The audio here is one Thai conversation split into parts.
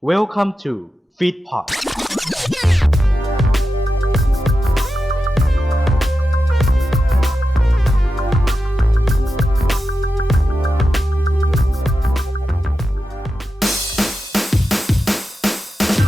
Welcome to Feedpot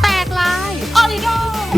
แตกลาย ออริโด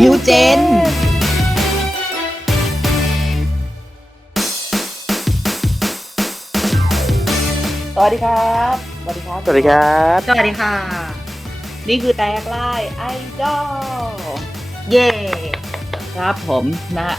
นิวเจนสวัสดีครับ สวัสดีครับ สวัสดีครับ สวัสดีค่ะ นี่คือแตกไล่ไอดอลเย่ครับผมนะ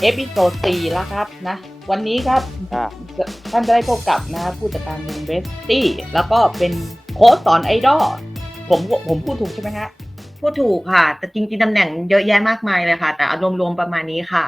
เอพิโซดสี่แล้วครับนะ วันนี้ครับอ่าท่านจะได้พบกับนะผู้จัดการวงเบสตี้ แล้วก็เป็นโค้ชสอนไอดอลผมผมพูดถูกใช่ไหมฮะพูดถูกค่ะ แต่จริงๆตำแหน่งเยอะแยะมากมายเลยค่ะ แต่อารมณ์รวมๆประมาณนี้ค่ะ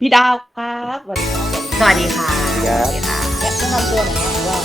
พี่ดาวครับสวัสดีครับสวัสดีค่ะครับสวัสดีค่ะแนะนำตัวหน่อยนะว่า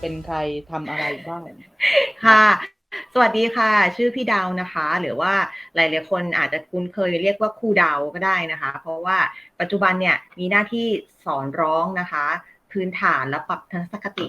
เป็นใครทำอะไรบ้างค่ะ สวัสดีค่ะ ชื่อพี่ดาวนะคะ หรือว่าหลายๆคนอาจจะคุ้นเคยเรียกว่าครูดาวก็ได้นะคะ เพราะว่าปัจจุบันเนี่ยมีหน้าที่สอนร้องนะคะ พื้นฐานและปรับทัศนคติ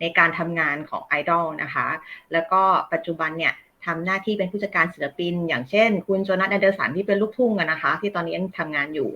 ในการทำงานของไอดอลนะคะ แล้วก็ปัจจุบันเนี่ยทำหน้าที่เป็นผู้จัดการศิลปิน อย่างเช่น คุณโจนัสแอนเดอร์สันที่เป็นลูกทุ่งนะคะ ที่ตอนนี้ยังทำงานอยู่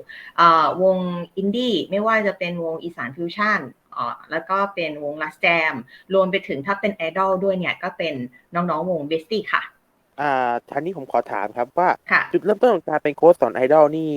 วงอินดี้ไม่ว่าจะเป็นวงอีสานฟิวชั่น อ่อแล้วก็เป็นวงลัสแจม รวมไปถึงถ้าเป็นไอดอลด้วยเนี่ย ก็เป็นน้องๆวงเบสตี้ค่ะอ่าท่านนี้ผมขอถามครับว่าค่ะจุดเริ่มต้นของการเป็นโค้ชสอนไอดอลนี่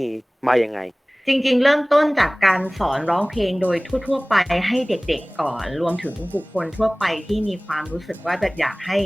มาอย่างไง จริง ๆ เริ่มต้นจากการสอนร้องเพลงโดยทั่ว ๆ ไปให้เด็กๆก่อน รวมถึงบุคคลทั่วไปที่มีความรู้สึกว่าแบบอยากให้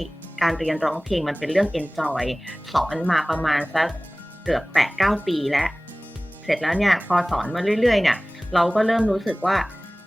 การเรียนร้องเพลงมันเป็นเรื่อง enjoy สอนมาประมาณสักเกือบ8-9 ปีแล้ว เสร็จแล้วเนี่ยพอสอนมาเรื่อยๆ เนี่ย เราก็เริ่มรู้สึกว่า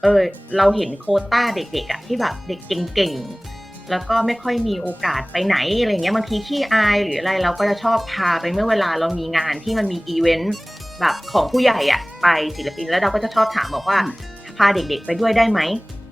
เออเราเห็นโควต้าเด็กๆอะที่แบบเด็กเก่งๆ แล้วก็ไม่ค่อยมีโอกาสไปไหนอะไรเงี้ยบางทีขี้อายหรืออะไรเราก็จะชอบพาไปเมื่อเวลาเรามีงานที่มันมีอีเวนต์แบบของผู้ใหญ่อะไปศิลปินแล้วเราก็จะชอบถามบอกว่าอืมพาเด็กๆไปด้วยได้ไหม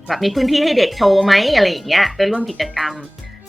แบบมีพื้นที่ให้เด็กโชว์ไหมอะไรอย่างเงี้ยไปร่วมกิจกรรม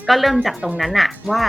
ก็เริ่มจากตรงนั้นอะว่า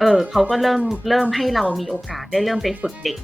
เออเขาก็เริ่มเริ่มให้เรามีโอกาสได้เริ่มไปฝึกเด็ก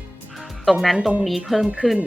ตรงนั้นตรงนี้เพิ่มขึ้น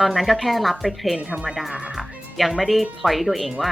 ตอนนั้นก็แค่รับไปเทรนธรรมดาค่ะ ยังไม่ได้พอยต์ตัวเองว่า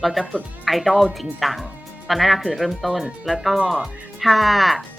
เราจะฝึกไอดอลจริงจังตอนนั้นนะคือเริ่มต้นแล้วก็ถ้า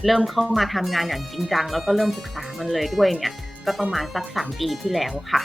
เริ่มเข้ามาทำงานอย่างจริงจัง แล้วก็เริ่มศึกษามันเลยด้วยเนี่ย ก็ประมาณสักสามปีที่แล้วค่ะ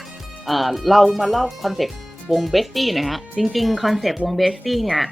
อ่าเรามาเล่าคอนเซ็ปต์วงเบสตี้หนะฮะ จริงๆ คอนเซปต์วงเบสตี้เนี่ย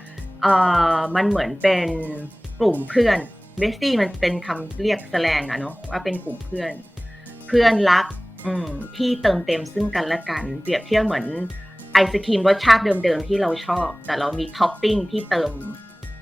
เอ่อมันเหมือนเป็นกลุ่มเพื่อนเบสตี้มันเป็นคำเรียกแสลงอะเนาะว่าเป็นกลุ่มเพื่อน เพื่อนรักอืมที่เติมเต็มซึ่งกันและกัน เปรียบเทียบเหมือน ไอศครีมรสชาติเดิมๆที่เราชอบ แต่เรามีท็อปปิ้งที่เติม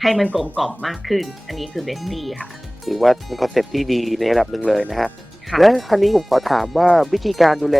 ให้มันกลมกล่อมมากขึ้น อันนี้คือเบสตี้ค่ะ ถือว่าเป็นคอนเซ็ปต์ที่ดีในระดับหนึ่งเลยนะฮะค่ะและครั้นี้ผมขอถามว่าวิธีการดูแล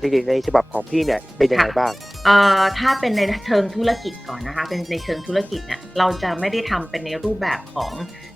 เด็กๆในฉบับของพี่เนี่ยเป็นยังไงค่ะบ้างเอ่อถ้าเป็นในเชิงธุรกิจก่อนนะคะ เป็นในเชิงธุรกิจเนี่ยเราจะไม่ได้ทำเป็นในรูปแบบของ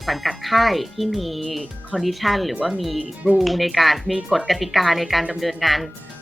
สังกัดค่ายที่มีคอนดิชันหรือว่ามีรูในการมีกฎกติกาในการดำเนินงาน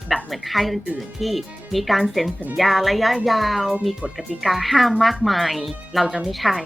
แบบเหมือนค่ายอื่นๆ ที่มีการเซ็นสัญญาระยะยาว มีกฎกติกาห้ามมากมาย เราจะไม่ใช่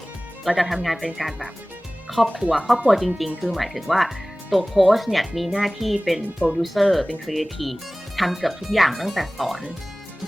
เราจะทำงานเป็นการแบบครอบครัว ครอบครัวจริง ๆ คือหมายถึงว่าตัวโค้ชเนี่ยมีหน้าที่เป็นโปรดิวเซอร์เป็นครีเอทีฟทำเกือบทุกอย่างตั้งแต่สอน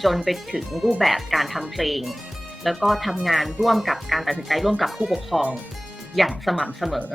จนไปถึงรูปแบบการทำเพลง แล้วก็ทำงานร่วมกับการตัดสินใจร่วมกับผู้ปกครอง อย่างสม่ำเสมอ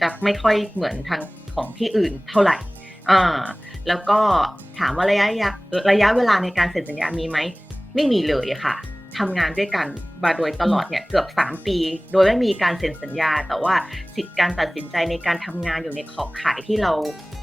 จะไม่ค่อยเหมือนทางของที่อื่นเท่าไหร่อ่าแล้วก็ถามว่าระยะระยะเวลาในการเซ็นสัญญามีไหม ไม่มีเลยค่ะทำงานด้วยกันมาโดยตลอดเนี่ยเกือบ 3 ปี โดยไม่มีการเซ็นสัญญา แต่ว่าสิทธิการตัดสินใจในการทำงานอยู่ในขอบข่ายที่เรา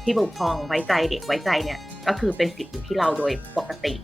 ที่ผู้ปกคองไว้ใจเด็กไว้ใจเนี่ยก็คือเป็นสิทธิ์อยู่ที่เราโดยปกติ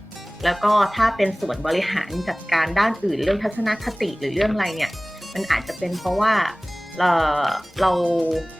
แล้วก็ถ้าเป็นส่วนบริหารจัดการด้านอื่นเรื่องทัศนคติหรือเรื่องอะไรเนี่ยมันอาจจะเป็นเพราะว่า เอ่อเรา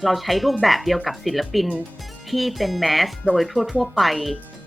เราใช้รูปแบบเดียวกับศิลปินที่เป็นแมสโดยทั่ว ๆ ไป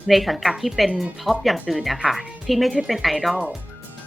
ในสังกัดที่เป็นท็อปอย่างอื่นนะคะที่ไม่ใช่เป็นไอดอล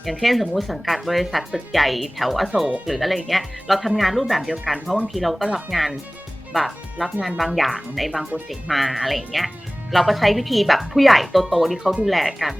อย่างเช่นสมมุติสังกัดบริษัทตึกใหญ่แถวอโศกหรืออะไรเงี้ยเราทำงานรูปแบบเดียวกัน เพราะบางทีเราก็รับงานแบบรับงานบางอย่างในบางโปรเจกต์มาอะไรเงี้ยเราก็ใช้วิธีแบบผู้ใหญ่โตๆที่เขาดูแลกัน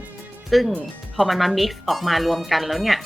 ซึ่งพอมันมา mix ออกมารวมกันแล้วเนี่ย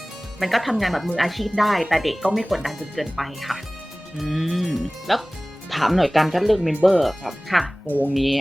มันก็ทำงานแบบมืออาชีพได้ แต่เด็กก็ไม่กดดันจนเกินไปค่ะ อืมแล้วถามหน่อยการคัดเลือกเมมเบอร์ครับค่ะวงนี้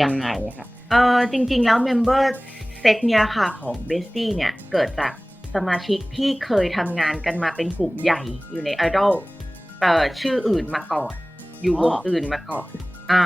ยังไงครับ เออจริงๆแล้วเมมเบอร์เซตเนี่ยค่ะของ b e s t i e เนี่ย เกิดจากสมาชิกที่เคยทำงานกันมาเป็นกลุ่มใหญ่อยู่ใน Idol เอ่อชื่ออื่นมาก่อน อยู่อ๋วองอื่นมาก่อนอ่า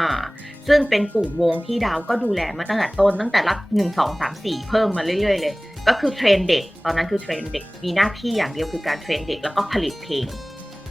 ซึ่งเป็นกลุ่มวงที่ดาวก็ดูแลมาตั้งแต่ต้นตั้งแต่รับหนึ่งสองสามสี่เพิ่มมาเรื่อยๆเลย ก็คือเทรนเด็ก ตอนนั้นคือเทรนเด็กมีหน้าที่อย่างเดียวคือการเทรนเด็กแล้วก็ผลิตเพลงเพ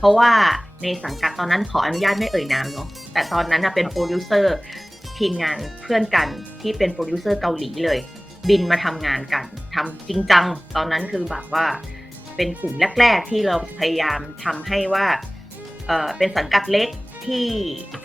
ราะว่าในสังกัดตอนนั้นขออนุญาตไม่เอ่ยนามเนาะแต่ตอนนั้นเป็นโปรดิวเซอร์ทีมงานเพื่อนกันที่เป็นโปรดิวเซอร์เกาหลีเลย บินมาทำงานกันทำจริงจัง ตอนนั้นคือแบบว่าเป็นกลุ่มแรก ๆ ที่เราพยายามทำให้ว่าเเป็นสังกัดเล็กที่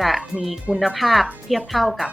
จะมีคุณภาพเทียบเท่ากับ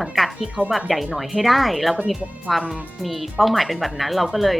สังกัดที่เขาแบบใหญ่หน่อยให้ได้เราก็มีความมีเป้าหมายเป็นแบบนั้น เราก็เลย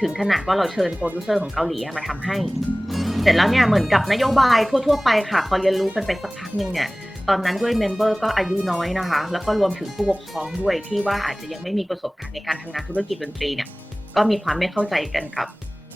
ถึงขนาดว่าเราเชิญโปรดิวเซอร์ของเกาหลีมาทำให้ สร็จแล้วเนี่ยเหมือนกับนโยบายทั่วๆไปค่ะพอเรียนรู้กันไปสักพักหนึ่งเนี่ยตอนนั้นด้วยเมมเบอร์ก็อายุน้อยนะคะ แล้วก็รวมถึงผู้ปกครองด้วยที่ว่าอาจจะยังไม่มีประสบการณ์ในการทำงานธุรกิจดนตรีเนี่ยก็มีความไม่เข้าใจกันกับ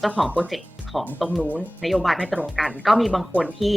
เจ้าของโปรเจกต์ของตรงนู้นนโยบายไม่ตรงกัน ก็มีบางคนที่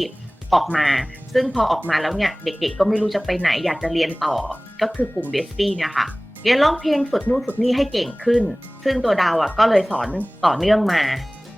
ออกมา ซึ่งพอออกมาแล้วเนี่ยเด็กๆ ก็ไม่รู้จะไปไหนอยากจะเรียนต่อก็คือกลุ่มเบสตี้เนี่ยค่ะเรียนร้องเพลงฝึกนู่นฝึกนี่ให้เก่งขึ้น ซึ่งตัวดาวอะก็เลยสอนต่อเนื่องมา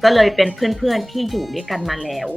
ก็เลยเป็นเพื่อนๆที่อยู่ด้วยกันมาแล้ว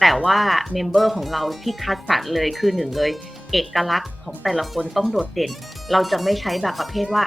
แต่ว่าเมมเบอร์ของเราที่คัดสรรเลยคือหนึ่งเลย เอกลักษณ์ของแต่ละคนต้องโดดเด่น เราจะไม่ใช้แบบประเภทว่า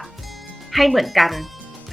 ให้เหมือนกัน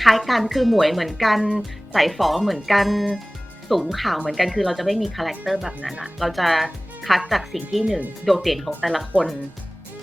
คล้ายกันคือหมวยเหมือนกันใส่ฝอเหมือนกันสูงข่าวเหมือนกันคือเราจะไม่มีคาแรคเตอร์แบบนั้นอะเราจะคัดจากสิ่งที่หนึ่งโดดเด่นของแต่ละคน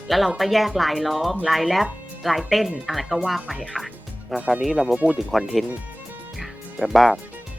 แล้วเราก็แยกลายร้องลายแรปลายเต้นอะไรก็ว่าไปค่ะอะคราวนี้เรามาพูดถึงคอนเทนต์ค่ะกันบ้าง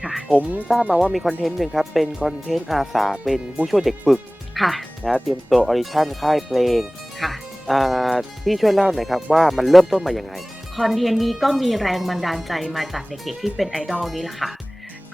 ค่ะ ผมทราบมาว่ามีคอนเทนต์หนึ่งครับ เป็นคอนเทนต์อาสาเป็นผู้ช่วยเด็กฝึกค่ะนะเตรียมตัวออดิชั่นค่ายเพลงค่ะอ่าพี่ช่วยเล่าหน่อยครับว่ามันเริ่มต้นมาอย่างไงคอนเทนต์นี้ก็มีแรงบันดาลใจมาจากเด็กๆที่เป็นไอดอลนี่แหละค่ะ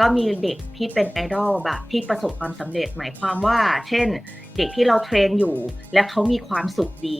ก็มีเด็กที่เป็นไอดอลแบบที่ประสบความสำเร็จหมายความว่า เช่น เด็กที่เราเทรนอยู่ และเขามีความสุขดี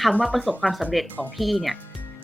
คำว่าประสบความสำเร็จของพี่เนี่ย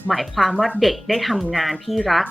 หมายความว่าเด็กได้ทำงานที่รัก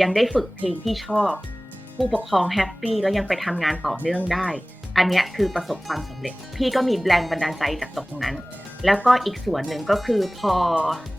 ยังได้ฝึกเพลงที่ชอบ ผู้ปกครองแฮปปี้แล้วยังไปทำงานต่อเนื่องได้ อันนี้คือประสบความสำเร็จ พี่ก็มีแรงบันดาลใจจากตรงนั้น แล้วก็อีกส่วนหนึ่งก็คือพอ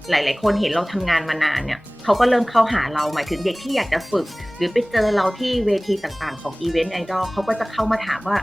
หลาย ๆ คนเห็นเราทำงานมานานเนี่ยเขาก็เริ่มเข้าหาเราหมายถึงเด็กที่อยากจะฝึก หรือไปเจอเราที่เวทีต่าง ๆ ของอีเวนต์ไอดอลเขาก็จะเข้ามาถามว่า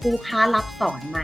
ครูค้ารับสอนไหม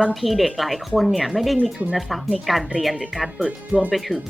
บางทีเด็กหลายคนเนี่ยไม่ได้มีทุนทรัพย์ในการเรียนหรือการฝึกรวมไปถึง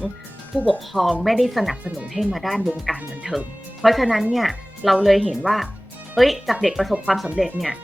ผู้ปกครองไม่ได้สนับสนุนให้มาด้านวงการบันเทิง เพราะฉะนั้นเนี่ย เราเลยเห็นว่าเฮ้ยจากเด็กประสบความสำเร็จเนี่ย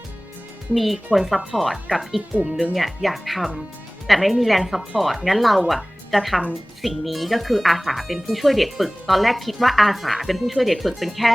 มีคนซัพพอร์ตกับอีกกลุ่มนึงเนี่ยอยากทำแต่ไม่มีแรงซัพพอร์ตงั้นเราอะจะทำสิ่งนี้ก็คืออาสาเป็นผู้ช่วยเด็กฝึก ตอนแรกคิดว่าอาสาเป็นผู้ช่วยเด็กฝึกเป็นแค่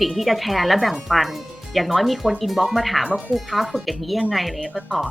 สิ่งที่จะแชร์และแบ่งปัน อย่างน้อยมีคนอินบ็อกซ์มาถามว่าครูค้าฝึกอย่างนี้ยังไงอะไรเงี้ยก็ตอบ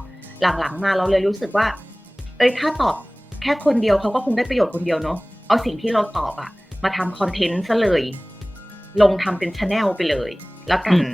หลังๆมาเราเลยรู้สึกว่า เอ้ยถ้าตอบแค่คนเดียวเขาก็คงได้ประโยชน์คนเดียวเนาะเอาสิ่งที่เราตอบอะมาทำคอนเทนต์ซะเลย ลงทำเป็นช anel ไปเลย แล้วกันอืม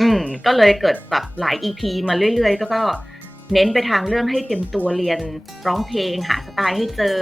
อืม ก็เลยเกิดแบบหลาย EP มาเรื่อยๆ ก็ก็เน้นไปทางเรื่องให้เตรียมตัวเรียนร้องเพลงหาสไตล์ให้เจอ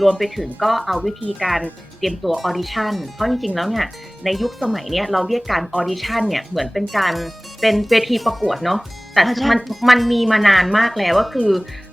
รวมไปถึงก็เอาวิธีการเตรียมตัวออดิชั่นเพราะจริงๆแล้วเนี่ยในยุคสมัยเนี้ยเราเรียกการออดิชั่นเนี่ยเหมือนเป็นการเป็นเวทีประกวดเนาะ แต่อ่าใช่มันมันมีมานานมากแล้วก็คือ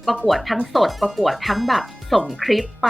ประกวดทั้งสดประกวดทั้งแบบส่งคลิปไป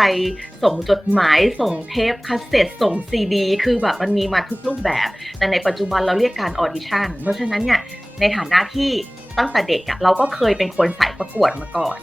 ส่งจดหมายส่งเทปคาสเซ็ตส่งซีดี คือแบบมันมีมาทุกรูปแบบ แต่ในปัจจุบันเราเรียกการออดิชั่นเพราะฉะนั้นเนี่ยในฐานะที่ตั้งแต่เด็กอะเราก็เคยเป็นคนสายประกวดมาก่อน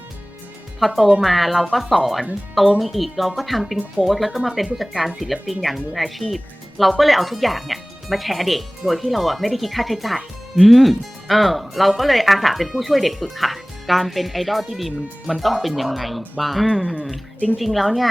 พอโตมาเราก็สอนโตมาอีก เราก็ทำเป็นโค้ชแล้วก็มาเป็นผู้จัดการศิลปินอย่างมืออาชีพ เราก็เลยเอาทุกอย่างเนี่ยมาแชร์เด็กโดยที่เราอะไม่ได้คิดค่าใช้จ่าย อืม เออเราก็เลยอาสาเป็นผู้ช่วยเด็กฝึกค่ะ การเป็นไอดอลที่ดีมันมันต้องเป็นยังไงบ้าง อืมจริงๆแล้วเนี่ย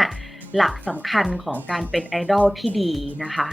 หลักสำคัญของการเป็นไอดอลที่ดีนะคะ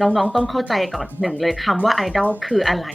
น้องๆต้องเข้าใจก่อนหนึ่งเลยคำว่าไอดอลคืออะไร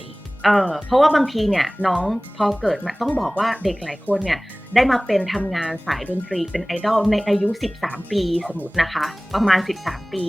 เออเพราะว่าบางทีเนี่ยน้องพอเกิดมาต้องบอกว่าเด็กหลายคนเนี่ยได้มาเป็นทำงานสายดนตรีเป็นไอดอลในอายุ 13 ปีสมมตินะคะ ประมาณ 13 ปี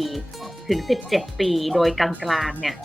ถึง 17 ปีโดยกลางๆเนี่ย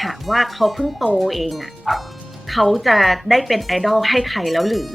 ถามว่าเขาเพิ่งโตเองอะ่ะ เขาจะได้เป็นไอดอลให้ใครแล้วหรือ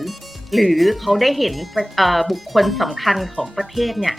หรือเขาได้เห็นเอ่อบุคคลสำคัญของประเทศเนี่ย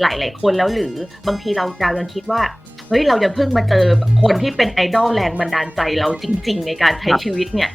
หลาย ๆ คนแล้วหรือบางทีเราดาวยังคิดว่าเฮ้ยเรายังเพิ่งมาเจอคนที่เป็นไอดอลแรงบันดาลใจเราจริง ๆ ในการใช้ครับชีวิตเนี่ย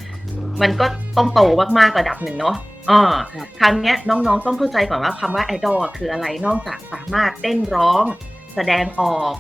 มันก็ต้องโตมากๆระดับหนึ่งเนาะอ่าครับครั้งเนี้ยน้องๆต้องเข้าใจก่อนว่าคำว่าไอดอลคืออะไรนอกจากสามารถเต้นร้อง แสดงออก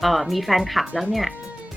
เอ่อมีแฟนคลับแล้วเนี่ย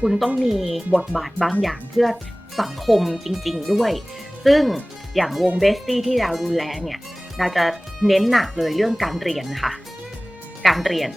คุณต้องมีบทบาทบางอย่างเพื่อ สังคมจริง ๆ ด้วย ซึ่งอย่างวงเบสตี้ที่เราดูแลเนี่ยเราจะเน้นหนักเลยเรื่องการเรียนค่ะ การเรียน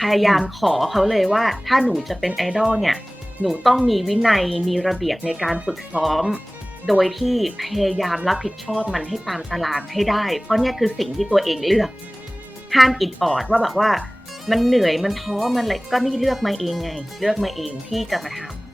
พยายามขอเขาเลยว่า ถ้าหนูจะเป็นไอดอลเนี่ย หนูต้องมีวินัยมีระเบียบในการฝึกซ้อม โดยที่พยายามรับผิดชอบมันให้ตามตารางให้ได้ เพราะเนี่ยคือสิ่งที่ตัวเองเลือก ห้ามอิดออดว่าแบบว่า มันเหนื่อยมันท้อมันอะไรก็นี่เลือกมาเองไง เลือกมาเองที่จะมาทำ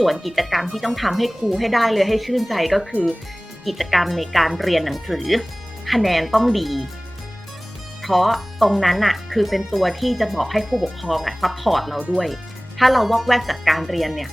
ส่วนกิจกรรมที่ต้องทำให้ครูให้ได้เลยให้ชื่นใจก็คือ กิจกรรมในการเรียนหนังสือ คะแนนต้องดี เพราะตรงนั้นอะคือเป็นตัวที่จะบอกให้ผู้ปกครองอะซัพพอร์ตเราด้วย ถ้าเราวอกแวกจากการเรียนเนี่ย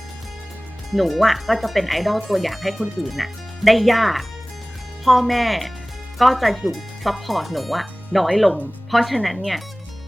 หนูอะก็จะเป็นไอดอลตัวอย่างให้คนอื่นน่ะได้ยาก พ่อแม่ก็จะอยู่ซัพพอร์ตหนูอะน้อยลง เพราะฉะนั้นเนี่ย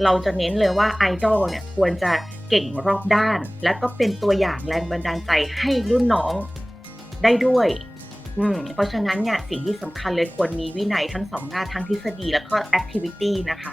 เราจะเน้นเลยว่าไอดอลเนี่ยควรจะ เก่งรอบด้าน และก็เป็นตัวอย่างแรงบันดาลใจให้รุ่นน้องได้ด้วย อืมเพราะฉะนั้นเนี่ยสิ่งที่สำคัญเลยควรมีวินัยทั้งสองด้านทั้งทฤษฎีแล้วก็แอคทิวิตี้นะคะ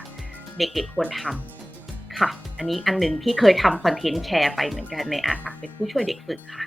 เด็กๆควรทำค่ะ อันนี้อันหนึ่งที่เคยทำคอนเทนต์แชร์ไปเหมือนกันในอาสาเป็นผู้ช่วยเด็กฝึกค่ะ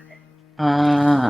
อ่า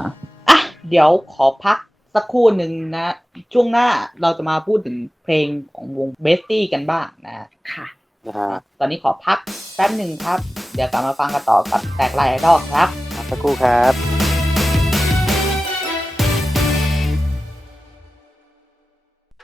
อะเดี๋ยวขอพักสักครู่หนึ่งนะ ช่วงหน้าเราจะมาพูดถึงเพลงของวงเบสตี้กันบ้างนะ ค่ะ นะฮะตอนนี้ขอพักแป๊บหนึ่งครับ เดี๋ยวกลับมาฟังกันต่อกับแตกลายไอดอลครับสักครู่ครับ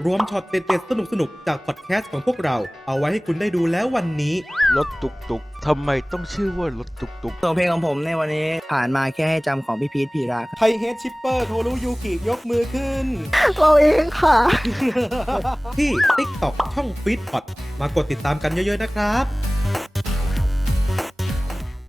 รวมช็อตเด็ดๆ สนุกๆ จากพอดแคสต์ของพวกเรา เอาไว้ให้คุณได้ดูแล้ววันนี้ รถตุกตุกทำไมต้องชื่อว่ารถตุกตุกส่วนเพลงของผมในวันนี้ผ่านมาแค่ให้จำของพี่พีทพีระครับไทยเฮดชิปเปอร์โทรุยูกิยกมือขึ้น เราเองค่ะ ที่ TikTok ช่องฟีดพอดมากดติดตามกันเยอะๆนะครับ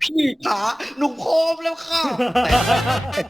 พี่ขาหนุ่มโคมแล้วค่ะ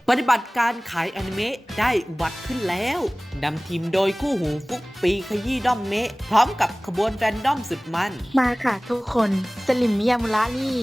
ปฏิบัติการขายอนิเมะได้อุบัติขึ้นแล้วนำทีมโดยคู่หูฟุกปีขยี้ด้อมเมะ พร้อมกับขบวนแฟนด้อมสุดมัน มาค่ะทุกคนสลิมมิยามุระนี่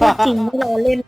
พูดจริงไม่รอเล่น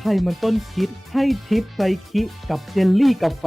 ใครมันต้นคิดให้ทิปไซคิกับเจลลี่กาแฟ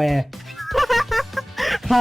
ใคร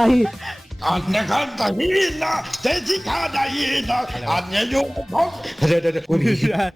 อันนี้กันแต่ฮีนะเจสิกาได้ยินนะอันนี้อยู่กับผมเดี๋ยวเดี๋ยวเดี๋ยวกูมี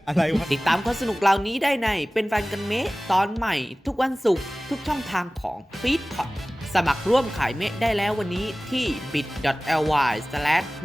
อะไรวะติดตามความสนุกเหล่านี้ได้ในเป็นแฟนกันเมะตอนใหม่ ทุกวันศุกร์ทุกช่องทางของ f e e d p o t สมัครร่วมขายเมะได้แล้ววันนี้ที่ bit.ly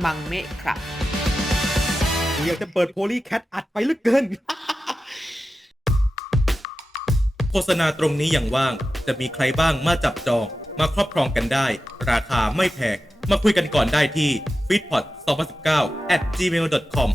m a n g m e ครับกูอยากจะเปิดโพลีแคทอัดไปเหลือเกิน โฆษณาตรงนี้อย่างว่าง จะมีใครบ้างมาจับจอง มาครอบครองกันได้ ราคาไม่แพง มาคุยกันก่อนได้ที่ f e e d p o t 2019 at gmail.com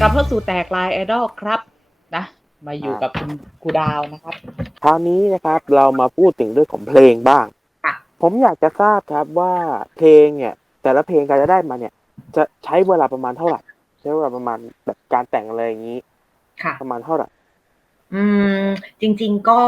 กลับเข้าสู่แตกลายไอดอลครับนะมาอยู่กับคุณครูดาวนะครับ คราวนี้นะครับเรามาพูดถึงเรื่องของเพลงบ้างค่ะผมอยากจะทราบครับว่าเพลงเนี่ย แต่ละเพลงการจะได้มาเนี่ย จะใช้เวลาประมาณเท่าไหร่ ใช้เวลาประมาณแบบการแต่งอะไรอย่างนี้ ค่ะ ประมาณเท่าไหร่ อืม จริง ๆ ก็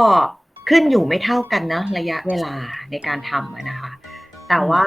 ขึ้นอยู่ไม่เท่ากันนะ ระยะเวลาในการทำอะนะคะ แต่ว่า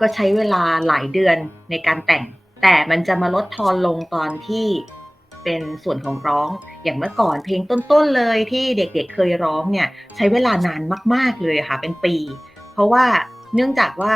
ก็ใช้เวลาหลายเดือนในการแต่ง แต่มันจะมาลดทอนลงตอนที่เป็นส่วนของร้อง อย่างเมื่อก่อนเพลงต้น ๆ เลยที่เด็กๆเคยร้องเนี่ย ใช้เวลานานมาก ๆ เลยค่ะ เป็นปี เพราะว่าเนื่องจากว่า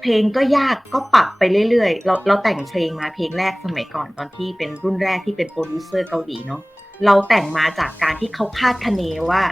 เพลงก็ยากก็ปรับไปเรื่อย ๆ เราเราแต่งเพลงมาเพลงแรกสมัยก่อนตอนที่เป็นรุ่นแรกที่เป็นโปรดิวเซอร์เกาหลีเนาะ เราแต่งมาจากการที่เขาคาดคะเนว่า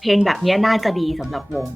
เพลงแบบนี้น่าจะดีสำหรับวง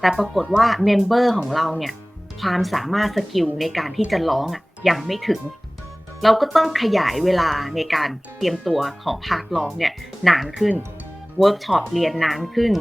แต่ปรากฏว่าเมมเบอร์ของเราเนี่ยความสามารถสกิลในการที่จะร้องอะยังไม่ถึง เราก็ต้องขยายเวลาในการเตรียมตัวของพาร์ทร้องเนี่ยนานขึ้นเวิร์กช็อปเรียนนานขึ้น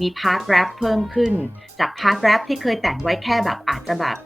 มีพาร์ทแรปเพิ่มขึ้น จากพาร์ทแรปที่เคยแต่งไว้แค่แบบอาจจะแบบ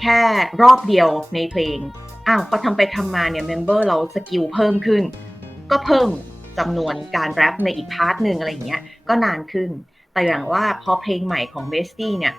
แค่รอบเดียวในเพลง อ้าวพอทำไปทำมาเนี่ยเมมเบอร์เราสกิลเพิ่มขึ้น ก็เพิ่ม จำนวนการแรปในอีกพาร์ทหนึ่งอะไรอย่างเงี้ยก็นานขึ้น แต่อย่างว่าพอเพลงใหม่ของเบสตี้เนี่ย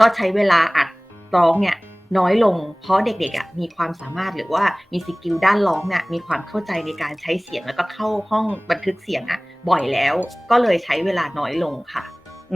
ก็ใช้เวลาอัดร้องเนี่ยน้อยลงเพราะเด็กๆอะมีความสามารถหรือว่ามีสกิลด้านร้องเนี่ยมีความเข้าใจในการใช้เสียงแล้วก็เข้าห้องบันทึกเสียงอะบ่อยแล้ว ก็เลยใช้เวลาน้อยลงค่ะ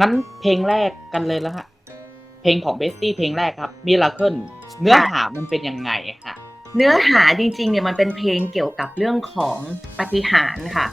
งั้นเพลงแรกกันเลยแล้วฮะเพลงของเบสตี้เพลงแรกครับมิราเคิลเนื้อหามันเป็นยังไงฮะ เนื้อหาจริงๆเนี่ยมันเป็นเพลงเกี่ยวกับเรื่องของปฏิหารค่ะ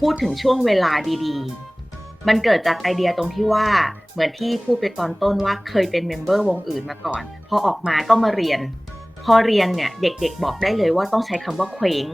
พูดถึงช่วงเวลาดีๆ มันเกิดจากไอเดียตรงที่ว่าเหมือนที่พูดไปตอนต้นว่าเคยเป็นเมมเบอร์วงอื่นมาก่อน พอออกมาก็มาเรียน พอเรียนเนี่ยเด็กๆบอกได้เลยว่าต้องใช้คำว่าเคว้ง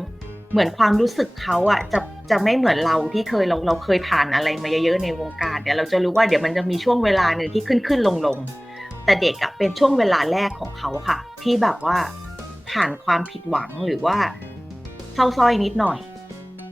เหมือนความรู้สึกเขาอะจะจะไม่เหมือนเราที่เคยเราเราเคยผ่านอะไรมาเยอะๆในวงการเนี่ยเราจะรู้ว่าเดี๋ยวมันจะมีช่วงเวลาหนึ่งที่ขึ้นขึ้นลงลงแต่เด็กอะเป็นช่วงเวลาแรกของเขาค่ะ ที่แบบว่า ผ่านความผิดหวังหรือว่าเศร้าส้อยนิดหน่อย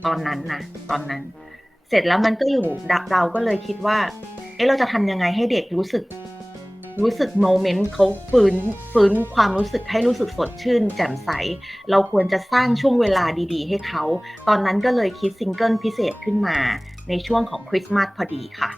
ตอนนั้นนะตอนนั้น เสร็จแล้วมันก็อยู่เราเราก็เลยคิดว่า เอ๊ะเราจะทำยังไงให้เด็กรู้สึก รู้สึกโมเมนต์เขาฟื้นฟื้นความรู้สึกให้รู้สึกสดชื่น แจ่มใส เราควรจะสร้างช่วงเวลาดีๆ ให้เขา ตอนนั้นก็เลยคิดซิงเกิลพิเศษขึ้นมาในช่วงของคริสต์มาสพอดีค่ะ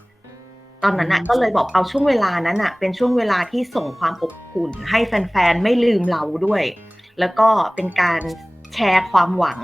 ตอนนั้นน่ะก็เลยบอกเอาช่วงเวลานั้นน่ะ เป็นช่วงเวลาที่ส่งความอบอุ่นให้แฟนๆ ไม่ลืมเราด้วย แล้วก็เป็นการแชร์ความหวัง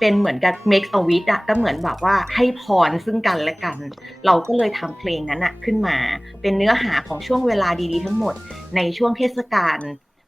เป็นเหมือนกับ make a wish อะก็เหมือนแบบว่าให้พรซึ่งกันและกัน เราก็เลยทำเพลงนั้นอะขึ้นมา เป็นเนื้อหาของช่วงเวลาดีๆ ทั้งหมดในช่วงเทศกาล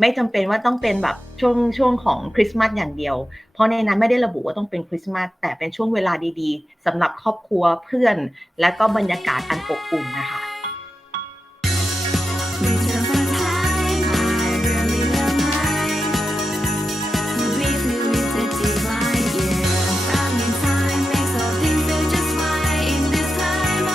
ไม่จำเป็นว่าต้องเป็นแบบช่วงช่วงของคริสต์มาสอย่างเดียว เพราะในนั้นไม่ได้ระบุว่าต้องเป็นคริสต์มาสแต่เป็นช่วงเวลาดีๆสำหรับครอบครัวเพื่อน และก็บรรยากาศอันอบอุ่นนะคะ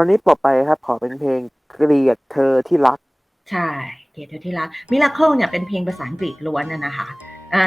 ตอนนี้ต่อไปครับ ขอเป็นเพลงเกลียดเธอที่รัก ใช่เกลียรติเธอที่รักมิราเคิลเนี่ยเป็นเพลงภาษาอังกฤษล้วนนะนะคะ อ่า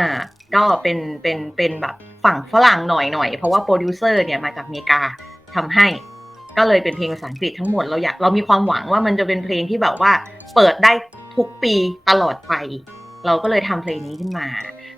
ก็เป็นเป็นเป็นแบบฝั่งฝรั่งหน่อยหน่อยเพราะว่าโปรดิวเซอร์เนี่ยมาจากอเมริกาทำให้ ก็เลยเป็นเพลงภาษาอังกฤษทั้งหมดเราอยากเรามีความหวังว่ามันจะเป็นเพลงที่แบบว่าเปิดได้ทุกปีตลอดไป เราก็เลยทำเพลงนี้ขึ้นมา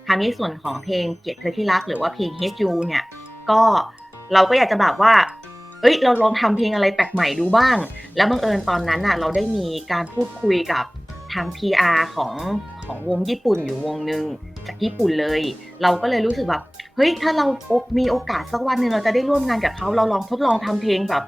คราวนี้ส่วนของเพลงเกลียรติเธอที่รักหรือว่าเพลง Hate You เนี่ยก็เราก็อยากจะแบบว่า เอ้ยเราลองทำเพลงอะไรแปลกใหม่ดูบ้าง แล้วบังเอิญตอนนั้นน่ะเราได้มีการพูดคุยกับทาง PR ของของวงญี่ปุ่นอยู่วงหนึ่งจากญี่ปุ่นเลย เราก็เลยรู้สึกแบบเฮ้ยถ้าเรามีโอกาสสักวันหนึ่งเราจะได้ร่วมงานกับเขาเราลองทดลองทำเพลงแบบ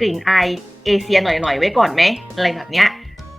กลิ่นอายเอเชียหน่อยๆไว้ก่อนไหมอะไรแบบเนี้ย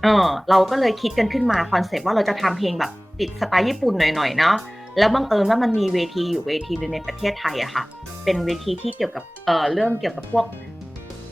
เออเราก็เลยคิดกันขึ้นมาคอนเซปต์ว่าเราจะทำเพลงแบบติดสไตล์ญี่ปุ่นหน่อยๆเนาะ แล้วบังเอิญว่ามันมีเวทีอยู่เวทีหนึงในประเทศไทยอะค่ะ เป็นเวทีที่เกี่ยวกับเอ่อเรื่องเกี่ยวกับพวก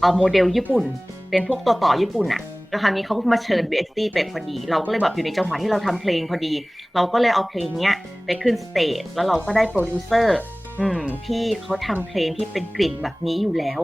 เอ่อโมเดลญี่ปุ่น เป็นพวกตัวต่อญี่ปุ่นอะแล้วคราวนี้เขาก็มาเชิญเบสตี้ไปพอดี เราก็เลยแบบอยู่ในจังหวะที่เราทำเพลงพอดี เราก็เลยเอาเพลงเนี้ยไปขึ้นสเตจแล้วเราก็ได้โปรดิวเซอร์อืมที่เขาทำเพลงที่เป็นกลิ่นแบบนี้อยู่แล้ว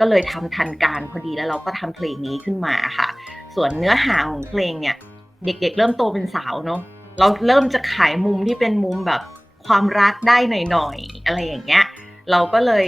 ก็เลยทำทันการพอดีแล้วเราก็ทำเพลงนี้ขึ้นมาค่ะ ส่วนเนื้อหาของเพลงเนี่ย เด็กๆเริ่มโตเป็นสาวเนาะ เราเริ่มจะขายมุมที่เป็นมุมแบบความรักได้หน่อยๆอะไรอย่างเงี้ย เราก็เลย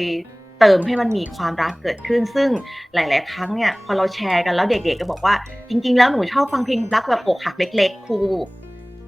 เติมให้มันมีความรักเกิดขึ้น ซึ่งหลาย ๆ ครั้งเนี่ยพอเราแชร์กันแล้วเด็ก ๆ ก็บอกว่า จริง ๆ แล้วหนูชอบฟังเพลงรักแบบอกหักเล็ก ๆ ครู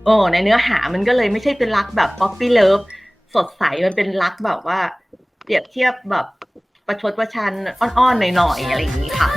โอ้ในเนื้อหามันก็เลยไม่ใช่เป็นรักแบบป๊อปปี้เลิฟสดใสมันเป็นรักแบบว่า เปรียบเทียบแบบประชดประชันอ้อน ๆ หน่อย ๆ อะไรอย่างนี้ค่ะ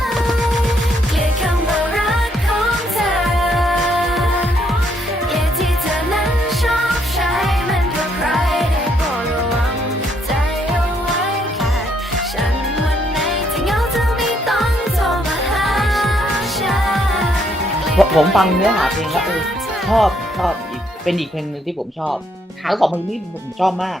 ผมผมฟังเนื้อหาเพลงแล้วเออชอบชอบอีกเป็นอีกเพลงหนึ่งที่ผมชอบค่ะแล้วสองเพลงนี้ผมชอบมาก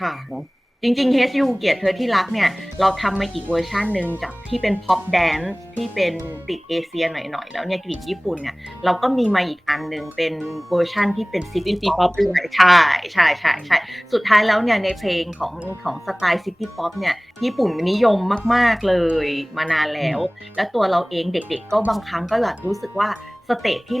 ค่ะ เนอะ จริงๆ HU เกียรติเธอที่รักเนี่ย เราทำมาอีกเวอร์ชันหนึ่งจากที่เป็น pop dance ที่เป็นติดเอเชียหน่อยๆ แล้วเนี่ยกลิ่นญี่ปุ่นเนี่ย เราก็มีมาอีกอันหนึ่งเป็นเวอร์ชันที่เป็น city pop ด้วยใช่ใช่ใช่ใช่สุดท้ายแล้วเนี่ยในเพลงของของสไตล์ city pop เนี่ย ญี่ปุ่นนิยมมากๆเลยมานานแล้ว แล้วตัวเราเองเด็กๆ ก็บางครั้งก็แบบรู้สึกว่าสเตจที่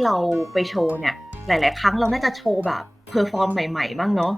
เราไปโชว์เนี่ย หลาย ๆ ครั้งเราน่าจะโชว์แบบเพอร์ฟอร์มใหม่ ๆ บ้างเนาะ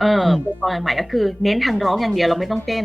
เอออืมเพอร์ฟอร์มใหม่ๆก็คือเน้นทางร้องอย่างเดียวเราไม่ต้องเต้น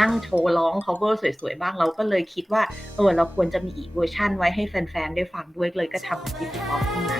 นั่งโชว์ร้อง cover สวยๆ บ้างเราก็เลยคิดว่า เออ เราควรจะมีอีกเวอร์ชั่นไว้ให้แฟนๆ ได้ฟังด้วยเลยก็ทำเป็นซิตี้ป๊อปขึ้นมา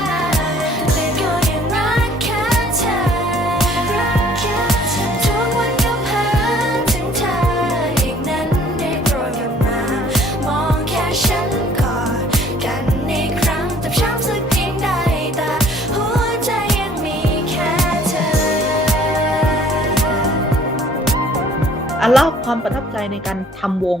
ใจในการทำวง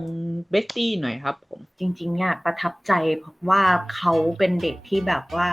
เบสตี้หน่อยครับผมจริงๆเนี่ยประทับใจเพราะว่าเขาเป็นเด็กที่แบบว่า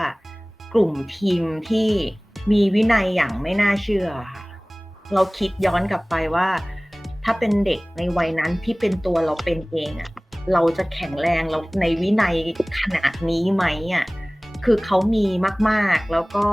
กลุ่มทีมที่มีวินัยอย่างไม่น่าเชื่อค่ะเราคิดย้อนกลับไปว่า ถ้าเป็นเด็กในวัยนั้นที่เป็นตัวเราเป็นเองอะเราจะแข็งแรงเราในวินัยขนาดนี้ไหมอะคือเขามีมากๆ แล้วก็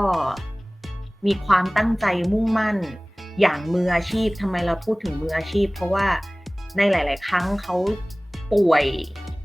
มีความตั้งใจมุ่งมั่นอย่างมืออาชีพทำไมเราพูดถึงมืออาชีพ เพราะว่า ในหลาย ๆ ครั้งเขาป่วย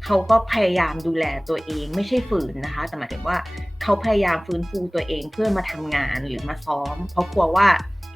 เขาก็พยายามดูแลตัวเอง ไม่ใช่ฝืนนะคะ แต่หมายถึงว่าเขาพยายามฟื้นฟูตัวเองเพื่อมาทำงานหรือมาซ้อม เพราะกลัวว่า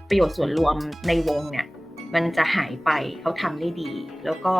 ประโยชน์ส่วนรวมในวงเนี่ยมันจะหายไปเขาทำได้ดี แล้วก็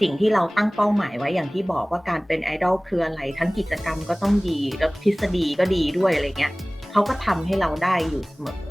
สิ่งที่เราตั้งเป้าหมายไว้อย่างที่บอกว่าการเป็นไอดอลคืออะไร ทั้งกิจกรรมก็ต้องดีแล้วทฤษฎีก็ดีด้วยอะไรเงี้ยเขาก็ทำให้เราได้อยู่เสมอ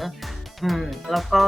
อืมแล้วก็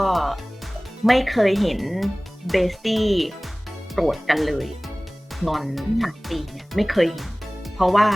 ไม่เคยเห็นเบสตี้ โกรธกันเลยงอนสามปีเนี่ยไม่เคยเห็นเพราะว่า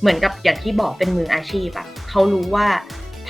เหมือนกับอย่างที่บอกเป็นมืออาชีพอะเขารู้ว่า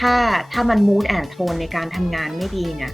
ถ้าถ้ามันมูดแอนโทนในการทำงานไม่ดีเนี่ย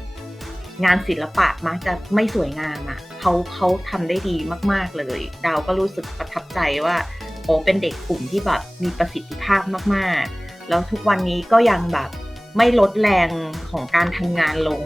งานศิลปะมักจะไม่สวยงามอะ่ะเขาเขาทำได้ดีมาก ๆเลย ดาวก็รู้สึกประทับใจว่าโอ้เป็นเด็กกลุ่มที่แบบมีประสิทธิภาพมาก ๆ แล้วทุกวันนี้ก็ยังแบบไม่ลดแรงของการทำงานลง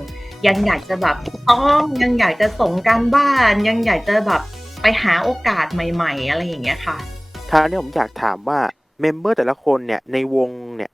ยังอยากจะแบบต้องยังอยากจะส่งการบ้าน ยังอยากจะแบบไปหาโอกาสใหม่ ๆ อะไรอย่างเงี้ยค่ะคราวนี้ผมอยากถามว่าเมมเบอร์แต่ละคนเนี่ยในวงเนี่ย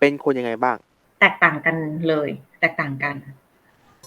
เป็นคนยังไงบ้าง แตกต่างกันเลย แตกต่างกัน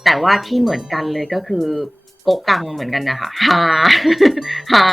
แต่ว่าที่เหมือนกันเลยก็คือโกะกังเหมือนกันนะคะฮาฮา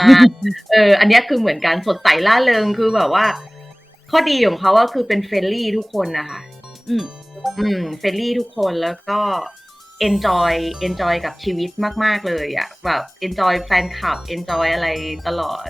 เออ อันเนี้ยคือเหมือนกันสดใสล่าเริงคือแบบว่า ข้อดีของเขาก็คือเป็นเฟรนลี่ทุกคนนะคะ อืม อืมเฟรนลี่ทุกคนแล้วก็ enjoy enjoy กับชีวิตมาก ๆ เลยอะแบบ enjoy แฟนคลับ enjoy อะไรตลอด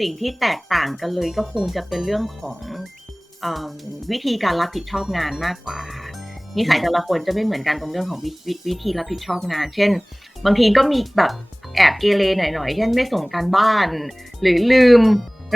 สิ่งที่แตกต่างกันเลยก็คงจะเป็นเรื่องของอวิธีการรับผิดชอบงานมากกว่านิสัยแต่ละคนจะไม่เหมือนกันตรงเรื่องของวววิธีรับผิดชอบงาน เช่น บางทีก็มีแบบแอบเกเรหน่อยๆ เช่นไม่ส่งการบ้าน หรือลืม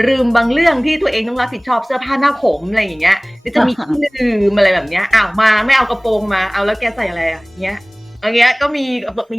ลืมบางเรื่องที่ตัวเองต้องรับผิดชอบเสื้อผ้าหน้าผมอะไรอย่างเงี้ยหรือจะมีที่ลืมอะไรแบบเนี้ยอ้าวมาไม่เอากระโปรงมาเอาแล้วแกใส่อะไรอะเงี้ยอย่างเงี้ยก็มี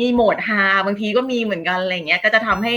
มีโหมดฮาบางทีก็มีเหมือนกันอะไรเงี้ยก็จะทำให้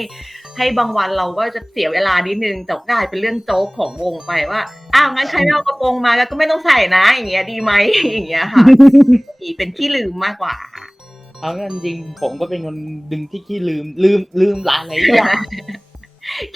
ให้บางวันเราก็จะเสียเวลานิดนึงแต่กลายเป็นเรื่องโจ๊กของวงไปว่าอ้าวงั้นใครไม่เอากระโปรงมาแล้วก็ไม่ต้องใส่นะอย่างเงี้ยดีไหมอย่างเงี้ยค่ะเป็นที่ลืมมากกว่าเอางั้นจริงผมก็เป็นคนดึงที่ขี้ลืมลืมลืมหลายหลายอย่าง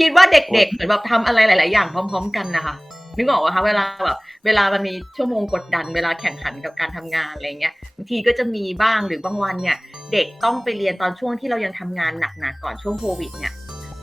คิดว่าเด็กๆเหมือนแบบทำอะไรหลาย ๆ อย่างพร้อม ๆ กันนะคะนึกออกว่าคะเวลาแบบเวลามันมีชั่วโมงกดดัน เวลาแข่งขันกับการทำงานอะไรเงี้ยบางทีก็จะมีบ้างหรือบางวันเนี่ย เด็กต้องไปเรียนตอนช่วงที่เรายังทำงานหนักๆก่อนช่วงโควิดเนี่ย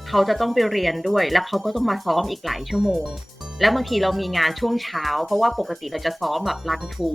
เขาจะต้องไปเรียนด้วย แล้วเขาก็ต้องมาซ้อมอีกหลายชั่วโมง แล้วบางทีเรามีงานช่วงเช้า เพราะว่าปกติเราจะซ้อมแบบรันทู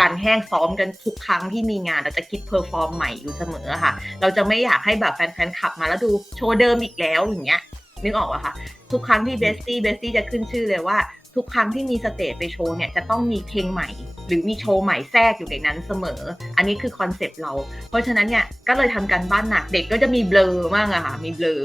รันแห้งซ้อมกันทุกครั้งที่มีงานเราจะคิดเพอร์ฟอร์มใหม่อยู่เสมอค่ะ เราจะไม่อยากให้แบบแฟนๆขับมาแล้วดูโชว์เดิมอีกแล้วอย่างเงี้ย นึกออกอะค่ะ ทุกครั้งที่เบสตี้เบสตี้จะขึ้นชื่อเลยว่า ทุกครั้งที่มีสเตจไปโชว์เนี่ยจะต้องมีเพลงใหม่ หรือมีโชว์ใหม่แทรกอยู่ในนั้นเสมอ อันนี้คือคอนเซปต์เรา เพราะฉะนั้นเนี่ยก็เลยทำการบ้านหนักเด็กก็จะมีเบลอมากอะค่ะ มีเบลอ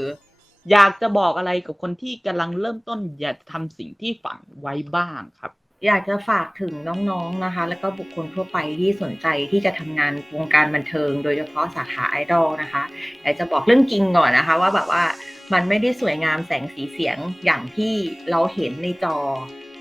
อยากจะบอกอะไรกับคนที่กำลังเริ่มต้น อยากทำสิ่งที่ฝันไว้บ้างครับอยากจะฝากถึงน้องๆนะคะ แล้วก็บุคคลทั่วไปที่สนใจที่จะทำงานวงการบันเทิง โดยเฉพาะสาขาไอดอลนะคะอยากจะบอกเรื่องจริงก่อนนะคะ ว่าแบบว่า มันไม่ได้สวยงามแสงสีเสียงอย่างที่เราเห็นในจอ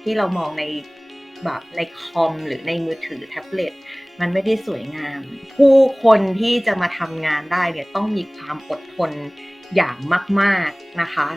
ที่เรามองในแบบในคอมหรือในมือถือแท็บเล็ตมันไม่ได้สวยงาม ผู้คนที่จะมาทำงานได้เนี่ยต้องมีความอดทนอย่างมาก ๆนะคะ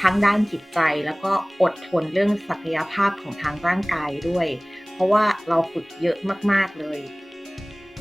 ทั้งด้านจิตใจแล้วก็อดทนเรื่องศักยภาพของทางร่างกายด้วย เพราะว่าเราฝึกเยอะมาก ๆเลย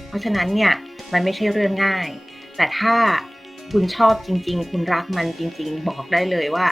เพราะฉะนั้นเนี่ยมันไม่ใช่เรื่องง่าย แต่ถ้า คุณชอบจริง ๆ คุณรักมันจริง ๆ บอกได้เลยว่า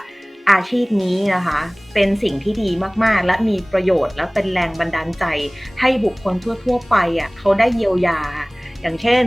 อาชีพนี้นะคะ เป็นสิ่งที่ดีมากๆ และมีประโยชน์และเป็นแรงบันดาลใจ ให้บุคคลทั่ว ๆ ไปอะเขาได้เยียวยา อย่างเช่น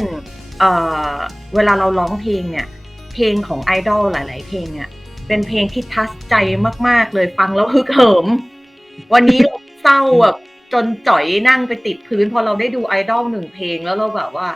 เเวลาเราร้องเพลงเนี่ยเพลงของไอดอลหลาย ๆ เพลงเนี่ยเป็นเพลงที่ทัชใจมาก ๆ เลยฟังแล้วฮึกเหิม วันนี้เราเศร้าแบบจนจ่อยนั่งไปติดพื้นพอเราได้ดูไอดอลหนึ่งเพลงแล้วเราแบบว่า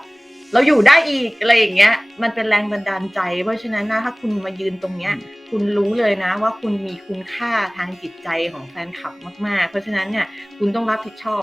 เราอยู่ได้อีกอะไรอย่างเงี้ย มันเป็นแรงบันดาลใจ เพราะฉะนั้นนะถ้าคุณมายืนตรงเนี้ย คุณรู้เลยนะว่าคุณมีคุณค่าทางจิตใจของแฟนคลับมาก ๆ เพราะฉะนั้นเนี่ยคุณต้องรับผิดชอบ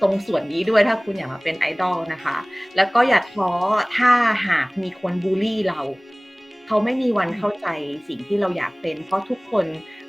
ตรงส่วนนี้ด้วยถ้าคุณอยากมาเป็นไอดอลนะคะ แล้วก็อย่าท้อถ้าหากมีคนบูลลี่เรา เขาไม่มีวันเข้าใจสิ่งที่เราอยากเป็น เพราะทุกคน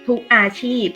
ทุกอาชีพ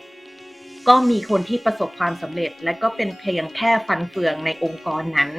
ก็มีคนที่ประสบความสำเร็จ และก็เป็นเพียงแค่ฟันเฟืองในองค์กรนั้น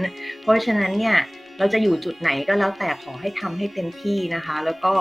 เพราะฉะนั้นเนี่ยเราจะอยู่จุดไหนก็แล้วแต่ขอให้ทำให้เต็มที่นะคะ แล้วก็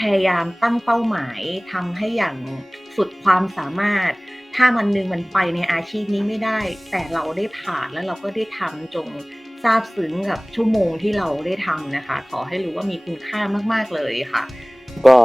พยายามตั้งเป้าหมายทำให้อย่างสุดความสามารถ ถ้ามันนึงมันไปในอาชีพนี้ไม่ได้ แต่เราได้ผ่านแล้วเราก็ได้ทำจงซาบซึ้งกับชั่วโมงที่เราได้ทำนะคะ ขอให้รู้ว่ามีคุณค่ามาก ๆ เลยค่ะ ก็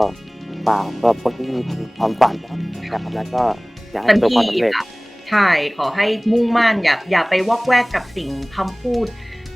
เปล่าสำหรับคนที่มีความฝันนะครับแล้วก็ อยากให้เต็มประสบความที่สำเร็จค่ะใช่ขอให้มุ่งมั่นอย่าอย่าไปวอกแวกกับสิ่งคำพูด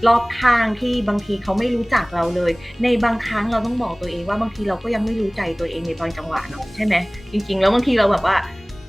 รอบข้างที่บางทีเขาไม่รู้จักเราเลย ในบางครั้งเราต้องบอกตัวเองว่าบางทีเราก็ยังไม่รู้ใจตัวเองในบางจังหวะเนาะใช่ไหมจริง ๆ แล้วบางทีเราแบบว่า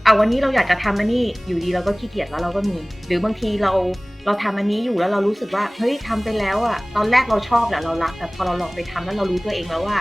เอาวันนี้เราอยากจะทำอันนี้อยู่ดีเราก็ขี้เกียจแล้วเราก็มี หรือบางทีเราเราทำอันนี้อยู่แล้วเรารู้สึกว่าเฮ้ยทำไปแล้วอะตอนแรกเราชอบแหละเรารัก แต่พอเราลองไปทำแล้วเรารู้ตัวเองแล้วว่า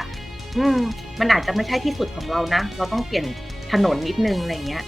อืม มันอาจจะไม่ใช่ที่สุดของเรานะ เราต้องเปลี่ยนถนนนิดนึงอะไรเงี้ย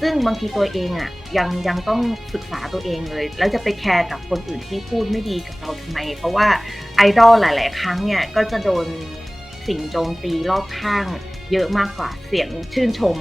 ซึ่งบางทีตัวเองอะยังยังต้องศึกษาตัวเองเลย แล้วจะไปแคร์กับคนอื่นที่พูดไม่ดีกับเราทำไม เพราะว่าไอดอลหลาย ๆ ครั้งเนี่ยก็จะโดนสิ่งโจมตีรอบข้าง เยอะมากกว่าเสียงชื่นชม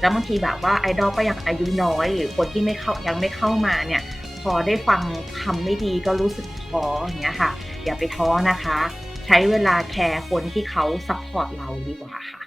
แล้วบางทีแบบว่าไอดอลก็ยังอายุน้อย หรือคนที่ไม่เข้ายังไม่เข้ามาเนี่ยพอได้ฟังคำไม่ดีก็รู้สึกท้ออย่างเงี้ยค่ะ อย่าไปท้อนะคะ ใช้เวลาแคร์คนที่เขาซัพพอร์ตเราดีกว่าค่ะ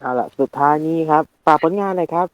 เอาล่ะสุดท้ายนี้ครับฝากผลงานหน่อยครับ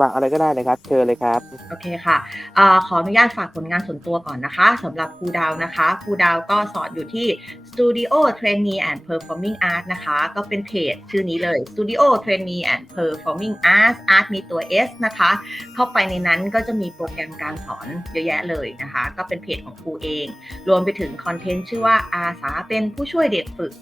ฝากอะไรก็ได้เลยครับเชิญเลยครับ โอเคค่ะอขออนุญาตฝากผลงานส่วนตัวก่อนนะคะสำหรับครูดาวนะคะครูดาวก็สอนอยู่ที่ Studio Trainee and Performing Art นะคะ ก็เป็นเพจชื่อนี้เลย Studio Trainee and Performing Arts Art มีตัว S นะคะ เข้าไปในนั้นก็จะมีโปรแกรมการสอนเยอะแยะเลยนะคะ ก็เป็นเพจของครูเอง รวมไปถึงคอนเทนต์ชื่อว่าอาสาเป็นผู้ช่วยเด็กฝึก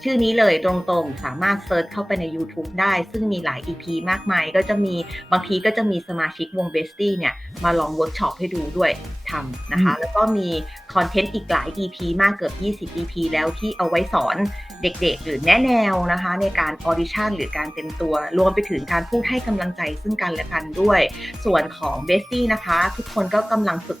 ชื่อนี้เลยตรงๆ สามารถเซิร์ชเข้าไปใน YouTube ได้ ซึ่งมีหลาย EP มากมาย ก็จะมีบางทีก็จะมีสมาชิกวงเบสตี้เนี่ย มาลองเวิร์กช็อปให้ดูด้วยทำนะคะ แล้วก็มีคอนเทนต์อีกหลาย EP มากเกือบ 20 EP แล้วที่เอาไว้สอนเด็กๆ หรือแนะแนวนะคะ ในการออดิชั่นหรือการเต็มตัว รวมไปถึงการพูดให้กำลังใจซึ่งกันและกันด้วย ส่วนของเบสตี้นะคะ ทุกคนก็กำลังฝึก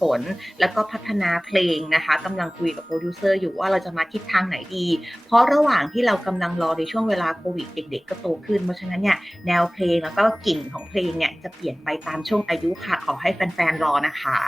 ฝน แล้วก็พัฒนาเพลงนะคะกำลังคุยกับโปรดิวเซอร์อยู่ว่าเราจะมาทิศทางไหนดี เพราะระหว่างที่เรากำลังรอในช่วงเวลาโควิดเด็ก ๆ ก็โตขึ้น เพราะฉะนั้นเนี่ยแนวเพลงแล้วก็กลิ่นของเพลงเนี่ยจะเปลี่ยนไปตามช่วงอายุค่ะขอให้แฟนๆรอนะคะ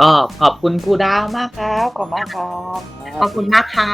ก็ขอบคุณครูดาวมากครับขอบคุณมากครับขอบคุณมากค่ะ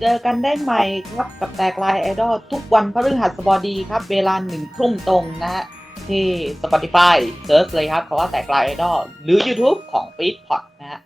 เจอกันได้ใหม่ครับกับแตกลายไอดอลทุกวันพฤหัสบดีครับ เวลาหนึ่งทุ่มตรงนะฮะที่ Spotify เซิร์ชเลยครับคำว่าแตกลายไอดอลหรือ YouTube ของ f e e d p o t นะฮะ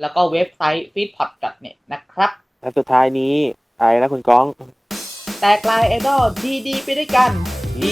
แล้วก็เว็บไซต์ f e e d p o t net นะครับ และสุดท้ายนี้อะไรนะคุณก้อง แตกลายไอดอลดีๆไปด้วยกัน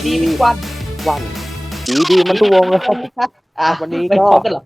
ดีๆไปทุกวันวันดีดีมันทุกวงเลยครับอะวันนี้ไม่ก็พร้อมกันเหรอ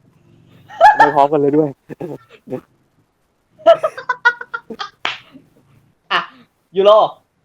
ไม่พร้อมกันเลยด้วย อะยูโร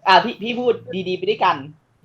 อะพี่พี่พูดดีๆไปด้วยกัน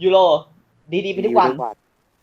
ยูโรดีๆไปทุกวัน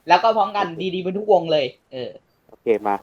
แล้วก็พร้อมกันดีๆไปทุกวงเลย เออ โอเคมา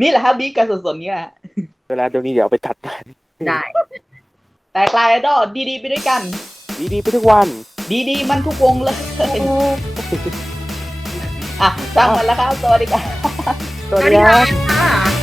นี่แหละครับบีกันสดๆเนี่ยฮะเวลาเดี๋ยวนี้เดี๋ยวเอาไปตัดกัน ได้ แต่กลายไอดอลดีๆ ไปด้วยกัน ดีดีไปทุกวันดีๆ มันทุกวงเลยอะจ้างมันแล้วครับสวัสดีครับ สวัสดีครับ ค่ะ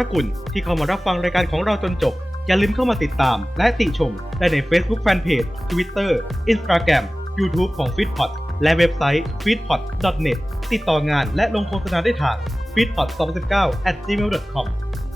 ระคุณที่เข้ามารับฟังรายการของเราจนจบ อย่าลืมเข้ามาติดตาม และติชม ได้ใน Facebook Fanpage Twitter Instagram YouTube ของ f e e d p o t และเว็บไซต์ f e e d p o t net ติดต่องานและลงโฆษณาได้ทาง f e e d p o t 2019 at gmail.com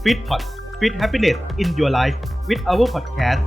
f e e d p o t Fit Happiness in Your Life with our podcast